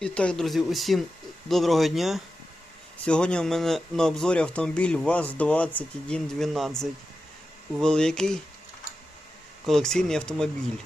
І так, друзі, усім доброго дня. Сьогодні у мене на обзорі автомобіль ВАЗ-2112. Великий колекційний автомобіль.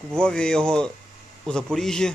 Купував я його у Запоріжжі,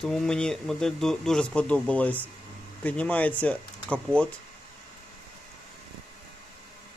тому мені модель дуже сподобалась. Піднімається капот.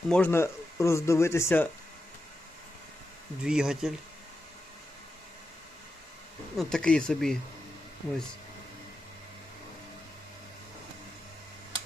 Можна роздивитися двигатель. Ну, такий собі. Ось.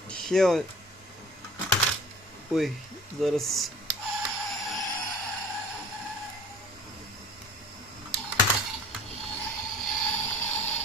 Ще. Ой, зараз.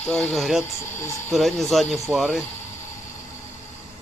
Також горять передні задні фари.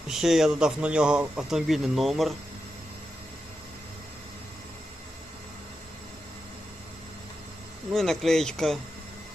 Ще я додав на нього автомобільний номер. Ну і наклеєчка.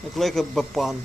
Наклейка Бепан.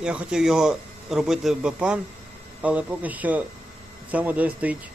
Я хотів його робити в Бепан, але поки що ця модель стоїть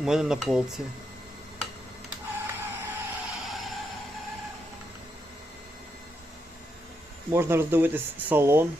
у мене на полці. Можна роздивитись салон.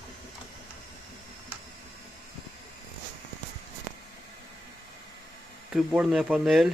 Приборная панель.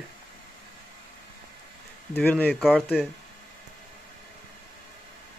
Двірні карти.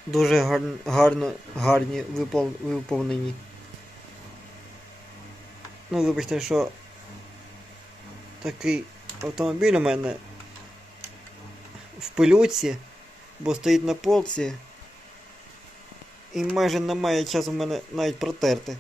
Дуже гарно, гарні виповнені. Ну, вибачте, що такий автомобіль у мене в пилюці, бо стоїть на полці. І майже немає часу в мене навіть протерти.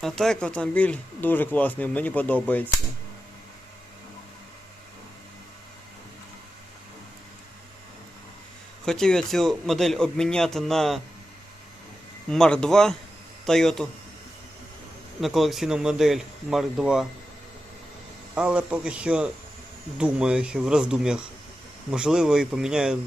А так автомобіль дуже класний, мені подобається. Хотів я цю модель обміняти на Mark 2 Toyota. На колекційну модель Mark 2. Але поки що думаю, що в роздум'ях. Можливо і поміняю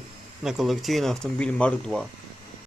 на колекційний автомобіль Mark 2.